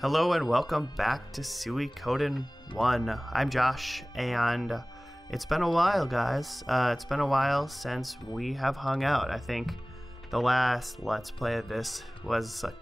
Hello and welcome back to Suikoden 1. I'm Josh, and it's been a while, guys. Uh, it's been a while since we have hung out. I think the last Let's Play of this was a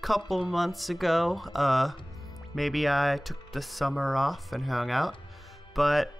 couple months ago. Uh, maybe I took the summer off and hung out, but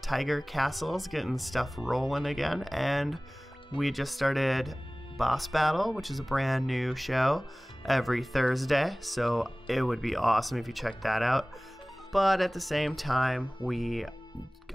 Tiger Castle's getting stuff rolling again, and we just started Boss Battle, which is a brand new show every Thursday, so it would be awesome if you check that out. But at the same time, we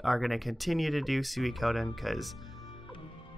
are going to continue to do Suikoden because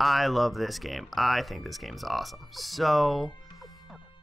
I love this game. I think this game is awesome. So,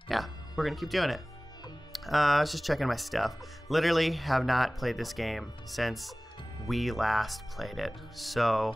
yeah, we're going to keep doing it. Uh, I was just checking my stuff. Literally have not played this game since we last played it. So,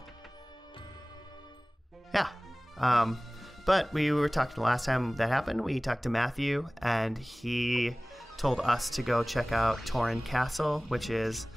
yeah. Um, but we were talking the last time that happened. We talked to Matthew, and he told us to go check out Toran Castle, which is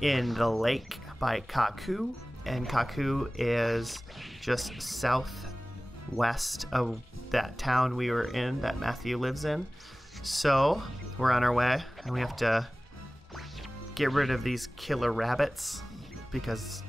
in the lake by Kaku. And Kaku is just southwest of that town we were in that Matthew lives in. So we're on our way, and we have to get rid of these killer rabbits because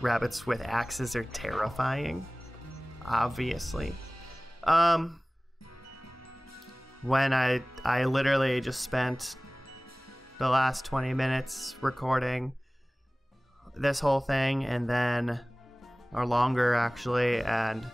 rabbits with axes are terrifying obviously. Um, when I I literally just spent the last 20 minutes recording this whole thing and then or longer actually and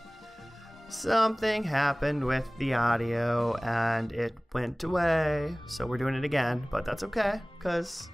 something happened with the audio and it went away so we're doing it again but that's okay because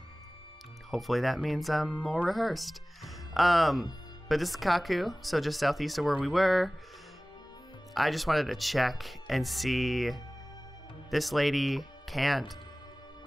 hopefully that means i'm more rehearsed um but this is kaku so just southeast of where we were I just wanted to check and see this lady can't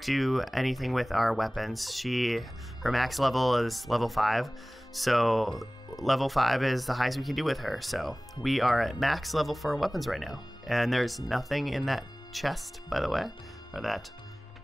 do anything with our weapons. She her max level is level 5. So level 5 is the highest we can do with her. So we are at max level for weapons right now. And there's nothing in that chest, by the way, or that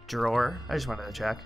drawer. I just wanted to check.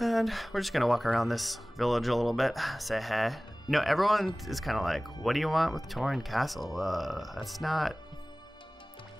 And we're just going to walk around this village a little bit, say hey. No, everyone is kind of like, what do you want with Toran Castle? Uh, that's not,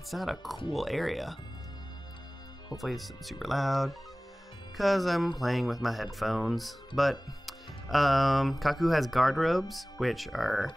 it's not a cool area. Hopefully it's super loud, because I'm playing with my headphones. But, um, Kaku has guard robes, which are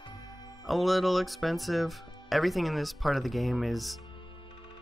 a little expensive. Everything in this part of the game is,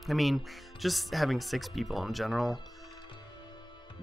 I mean, just having six people in general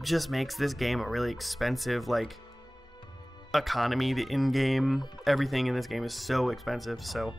just makes this game a really expensive, like, economy, the in-game, everything in this game is so expensive. So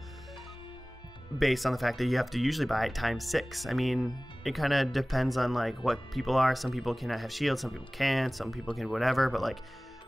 based on the fact that you have to usually buy it times six. I mean, it kind of depends on like what people are. Some people cannot have shields, some people can, some people can whatever. But like,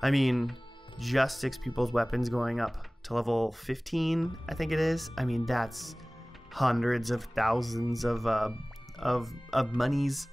I mean, just six people's weapons going up to level 15, I think it is. I mean, that's hundreds of thousands of uh, of of monies.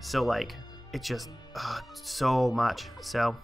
So like, it's just uh, so much. So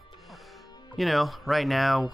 you know, right now,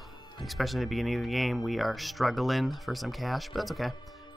especially in the beginning of the game, we are struggling for some cash, but that's okay.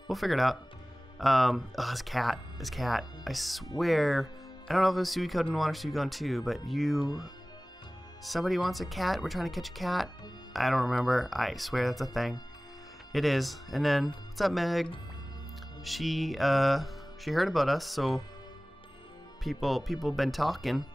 We'll figure it out. Um, oh, this cat, this cat, I swear, I don't know if it was Suikoden 1 or Suikoden 2, but you, somebody wants a cat, we're trying to catch a cat. I don't remember, I swear that's a thing. It is. And then, what's up, Meg? She, uh, she heard about us, so people, people been talking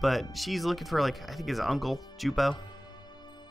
but she's looking for like I think his uncle Jupo.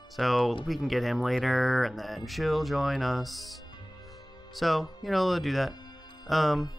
So we can get him later, and then she'll join us. So you know we'll do that. Um,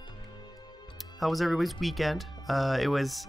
how was everybody's weekend? Uh, it was.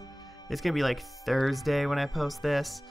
It's gonna be like Thursday when I post this,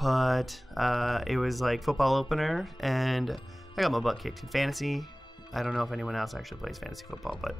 but uh, it was like football opener, and I got my butt kicked in fantasy. I don't know if anyone else actually plays fantasy football, but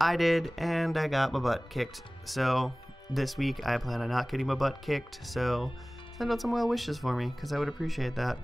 I did, and I got my butt kicked. So this week I plan on not getting my butt kicked, so send out some well wishes for me, because I would appreciate that.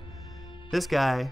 This guy,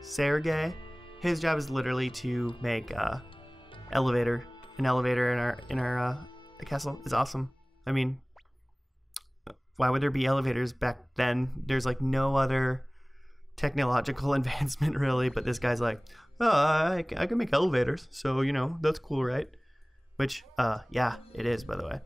Sergey, his job is literally to make uh, elevator, an elevator in our in our uh, castle is awesome. I mean, why would there be elevators back then? There's like no other technological advancement really, but this guy's like, oh, I, I can make elevators, so you know that's cool, right? Which, uh, yeah, it is, by the way.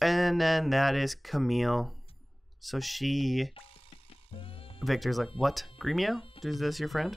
And then that is Camille. So she... Victor's like, what? Gremio? Is this your friend?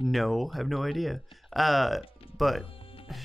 No, I have no idea. Uh, but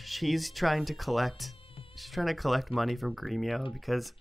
she's trying to collect... she's trying to collect money from Gremio because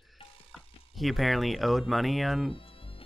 he apparently owed money on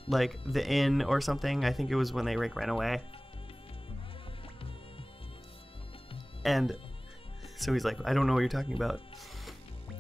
like the inn or something. I think it was when they like ran away. And so he's like, I don't know what you're talking about.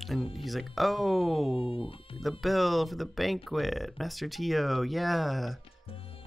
And he's like, Oh, the bill for the banquet, Master Tio, yeah,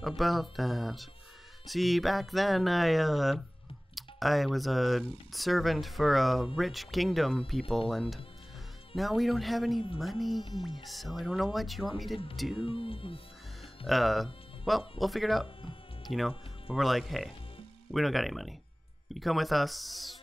about that. See, back then I uh I was a servant for a rich kingdom people and now we don't have any money, so I don't know what you want me to do. Uh, well, we'll figure it out. You know, when we're like, hey, we don't got any money. You come with us,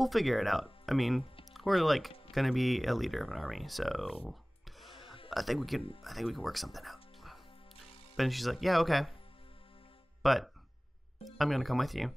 we'll figure it out. I mean, we're like gonna be a leader of an army, so I think we can. I think we can work something out. But she's like, yeah, okay, but I'm gonna come with you.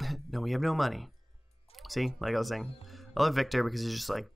no, we have no money. See, like I was saying, I love Victor because he's just like,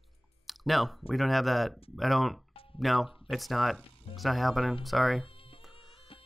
no, we don't have that. I don't. No, it's not. It's not happening. Sorry.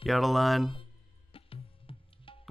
You out of line.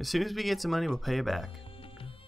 As soon as we get some money, we'll pay you back.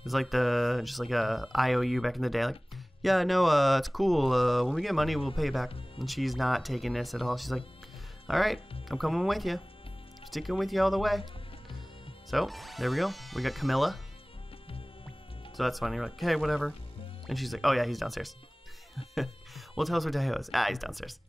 It's like the just like a IOU back in the day. Like, yeah, no, uh, it's cool. Uh, when we get money, we'll pay you back. And she's not taking this at all. She's like, all right, I'm coming with you. Sticking with you all the way. So there we go. We got Camilla. So that's funny. We're like, okay, whatever. And she's like, oh yeah, he's downstairs. well, tell us where Tayo is. Ah, he's downstairs.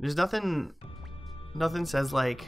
There's nothing, nothing says like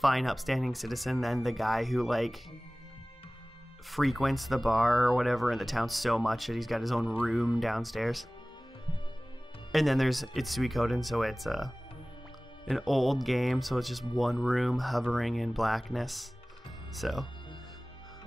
fine upstanding citizen than the guy who like frequents the bar or whatever in the town so much that he's got his own room downstairs. And then there's it's Suikoden, so it's uh, an old game, so it's just one room hovering in blackness. So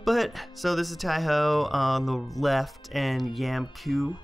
but so this is Taiho on the left and Yamku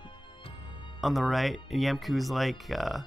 on the right. And Yamku's like uh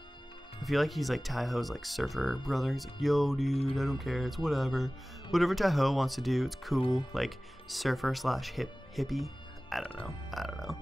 I feel like he's like Taiho's like surfer brother. He's like, yo dude, I don't care, it's whatever. Whatever Taiho wants to do, it's cool. Like surfer slash hip hippie. I don't know. I don't know.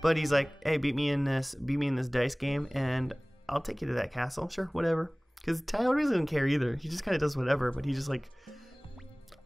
But he's like, hey, beat me in this beat me in this dice game and I'll take you to that castle. Sure, whatever. Because Taiho really doesn't care either. He just kinda does whatever, but he just like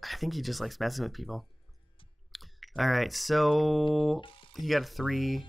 I think he just likes messing with people. All right, so you got a three.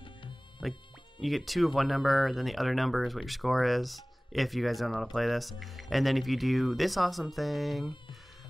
Like, you get two of one number, then the other number is what your score is, if you guys don't know how to play this. And then if you do this awesome thing,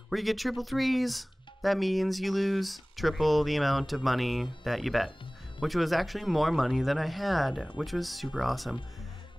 where you get triple threes, that means you lose triple the amount of money that you bet, which was actually more money than I had, which was super awesome.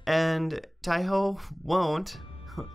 And Taiho won't.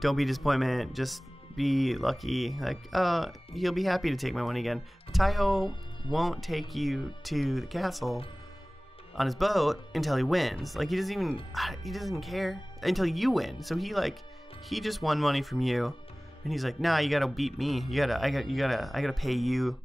don't be disappointment, just be lucky. Like, uh, he'll be happy to take my money again. Taiho won't take you to the castle on his boat until he wins. Like he doesn't even he doesn't care until you win. So he like he just won money from you, and he's like, nah, you gotta beat me. You gotta I got you gotta I gotta pay you.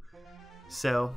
So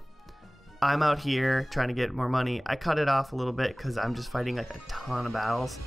I'm out here trying to get more money. I cut it off a little bit because I'm just fighting like a ton of battles.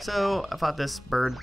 So I fought this bird,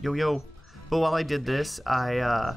yo yo. But while I did this, I uh,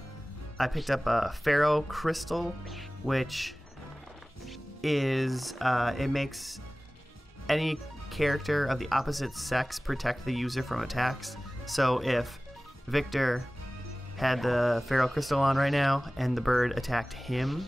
I picked up a Pharaoh crystal, which is uh, it makes any character of the opposite sex protect the user from attacks. So if Victor had the feral Crystal on right now and the bird attacked him,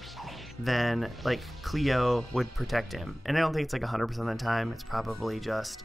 then like Cleo would protect him. And I don't think it's like 100% of the time. It's probably just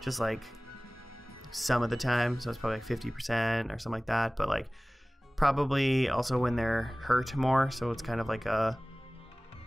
just like some of the time. So it's probably like 50% or something like that. But like probably also when they're hurt more. So it's kind of like a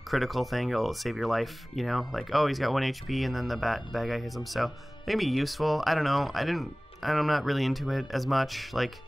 critical thing. It'll save your life, you know? Like, oh, he's got one HP and then the bat bad guy hits him. So can be useful. I don't know. I didn't. I'm not really into it as much. Like,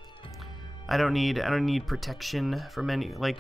I don't need. I don't need protection from any. Like,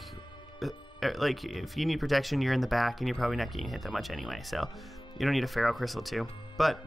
uh, uh, like if you need protection, you're in the back and you're probably not getting hit that much anyway. So you don't need a Pharaoh Crystal too. But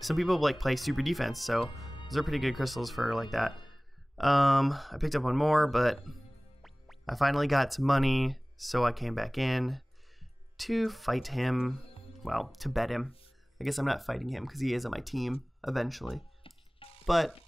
some people like play super defense, so those are pretty good crystals for like that. Um, I picked up one more, but I finally got some money so I came back in to fight him. Well, to bet him. I guess I'm not fighting him because he is on my team eventually. But,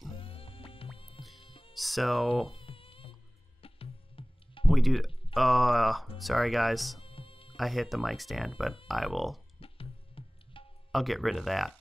so, we do, uh, sorry guys. I hit the mic stand, but I will, I'll get rid of that.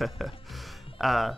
uh,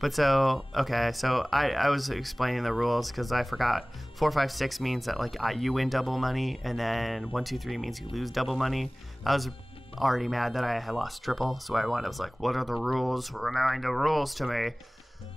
But so okay, so I, I was explaining the rules because I forgot. Four, five, six means that like I, you win double money, and then one, two, three means you lose double money. I was already mad that I had lost triple, so I wanted I was like, what are the rules? Remind the rules to me.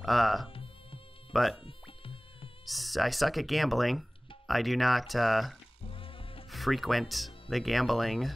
Uh, but I suck at gambling. I do not uh, frequent the gambling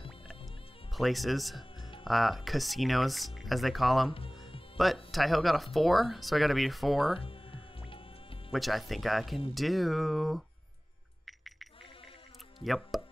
places, uh, casinos as they call them. But Taiho got a four, so I got to beat four, which I think I can do. Yep.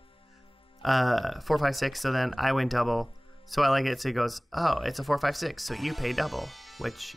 Uh, four, five, six. So then I win double. So I like it. So he goes, oh, it's a four, five, six. So you pay double, which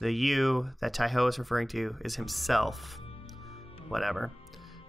the you that Taiho is referring to is himself. Whatever.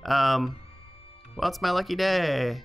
Um, well, it's my lucky day.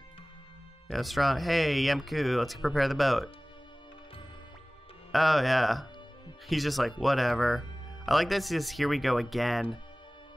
Yeah, strong. Hey, Yemku, let's prepare the boat. Oh yeah, he's just like, whatever. I like this is here we go again.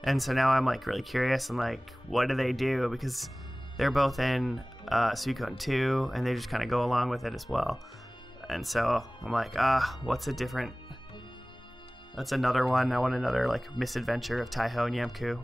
And so now I'm like really curious and like, what do they do? Because they're both in uh, Suikoden 2 and they just kind of go along with it as well. And so I'm like, ah, what's a different. That's another one. I want another like misadventure of Taiho and Yamku.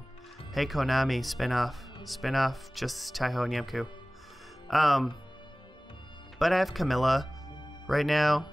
Hey Konami, spin off. Spin off just Taiho and Yamku. Um, but I have Camilla right now,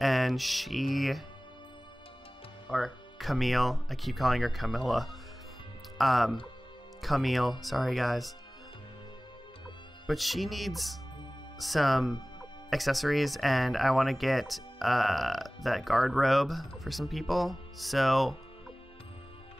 and she or Camille. I keep calling her Camilla. Um, Camille. Sorry, guys. But she needs some accessories, and I want to get uh, that guard robe for some people. So,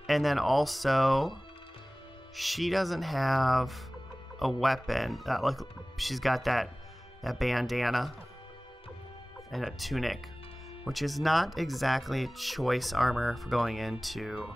and then also, she doesn't have a weapon. That like she's got that that bandana and a tunic which is not exactly choice armor for going into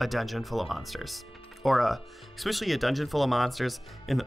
a dungeon full of monsters, or a especially a dungeon full of monsters in the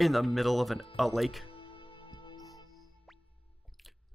in the middle of an, a lake.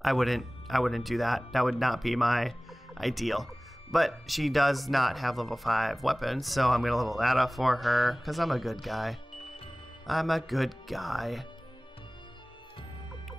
I wouldn't I wouldn't do that. That would not be my ideal. But she does not have level 5 weapons, so I'm going to level that up for her because I'm a good guy. I'm a good guy.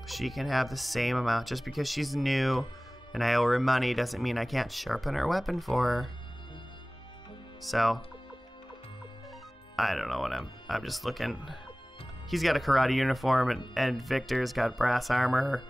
She can have the same amount just because she's new and I owe her money doesn't mean I can't sharpen her weapon for her. So, I don't know what I'm. I'm just looking. He's got a karate uniform, and, and Victor's got brass armor.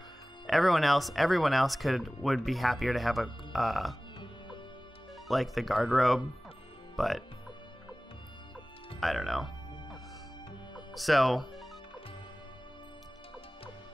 Everyone else, everyone else could would be happier to have a, uh, like the guard robe, but I don't know. So,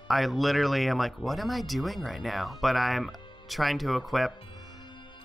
I literally am like, what am I doing right now? But I'm trying to equip.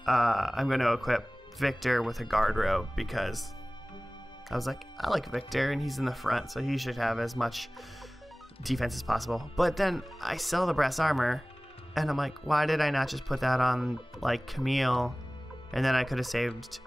Uh, I'm going to equip Victor with a guard robe because I was like, I like Victor and he's in the front, so he should have as much defense as possible. But then I sell the brass armor, and I'm like, why did I not just put that on like Camille? And then I could have saved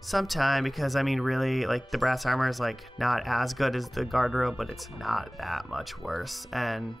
some time because I mean, really, like the brass armor is like not as good as the guard robe, but it's not that much worse. And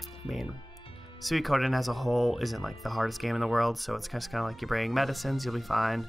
I mean, Suikoden as a whole isn't like the hardest game in the world, so it's just kind of like you're bringing medicines, you'll be fine.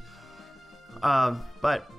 Um, but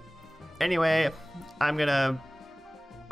anyway, I'm gonna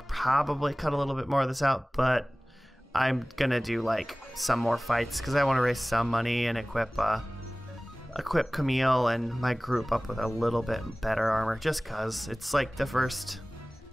probably cut a little bit more of this out, but I'm gonna do like some more fights because I want to raise some money and equip uh, equip Camille and my group up with a little bit better armor, just cause it's like the first,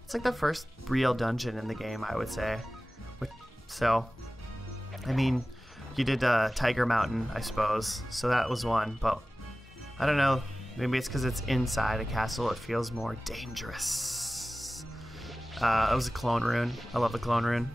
it's like the first real dungeon in the game, I would say. So, I mean you did uh, Tiger Mountain, I suppose. So that was one, but I don't know. Maybe it's because it's inside a castle. It feels more dangerous. Uh, it was a clone rune. I love the clone rune.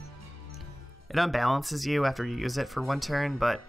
It unbalances you after you use it for one turn, but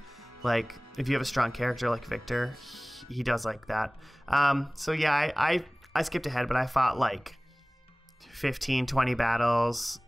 like if you have a strong character like Victor, he does like that. Um, so yeah, I, I I skipped ahead, but I fought like 15, 20 battles,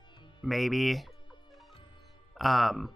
maybe. Um,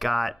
got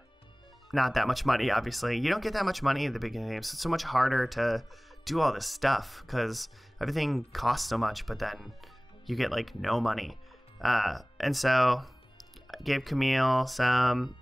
not that much money, obviously. You don't get that much money in the beginning games. It's so much harder to do all this stuff because everything costs so much, but then you get like no money. Uh, and so I gave Camille some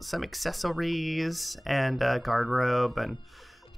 some accessories and a guard robe and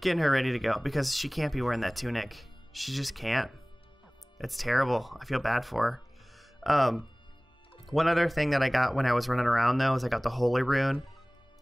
getting her ready to go because she can't be wearing that tunic. She just can't. It's terrible. I feel bad for her. Um, one other thing that I got when I was running around though is I got the holy rune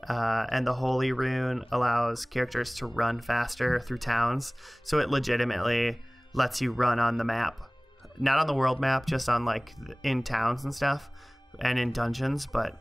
Uh, and the Holy Rune allows characters to run faster through towns. So it legitimately lets you run on the map. Not on the world map, just on like in towns and stuff and in dungeons. But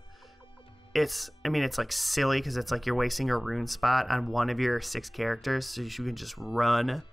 it's, I mean, it's like silly because it's like you're wasting a rune spot on one of your six characters so you can just run.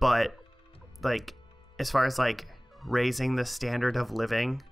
But like, as far as like raising the standard of living,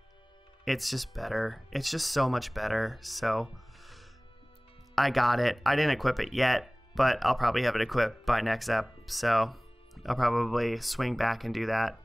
it's just better. It's just so much better. So I got it. I didn't equip it yet, but I'll probably have it equipped by next up. So I'll probably swing back and do that.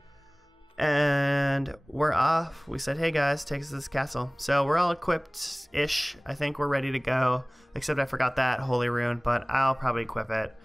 And we're off. We said, hey guys, take us to this castle. So we're all equipped ish. I think we're ready to go. Except I forgot that Holy Rune, but I'll probably equip it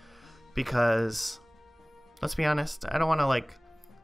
because let's be honest, I don't want to like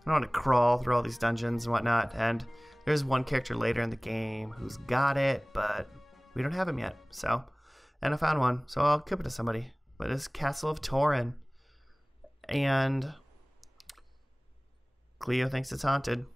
I don't want to crawl through all these dungeons and whatnot. And there's one character later in the game who's got it, but we don't have him yet. So, and I found one, so I'll give it to somebody. But it's Castle of Toran, and Cleo thinks it's haunted.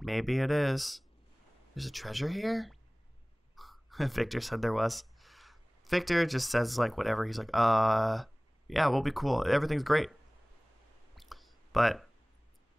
Maybe it is. There's a treasure here. Victor said there was. Victor just says like whatever. He's like, uh, yeah, we'll be cool. Everything's great. But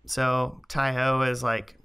so Taiho is like,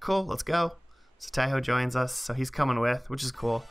cool, let's go. So Taiho joins us, so he's coming with, which is cool.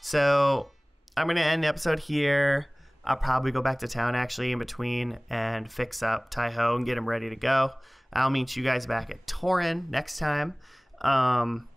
So I'm gonna end the episode here. I'll probably go back to town actually in between and fix up Taiho and get him ready to go. I'll meet you guys back at Toran next time. Um,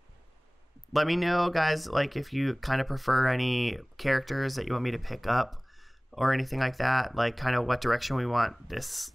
let me know, guys, like if you kind of prefer any characters that you want me to pick up or anything like that. Like kind of what direction we want this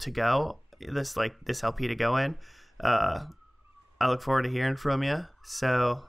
to go this like this LP to go in. Uh, I look forward to hearing from you. So,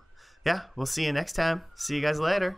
yeah, we'll see you next time. See you guys later.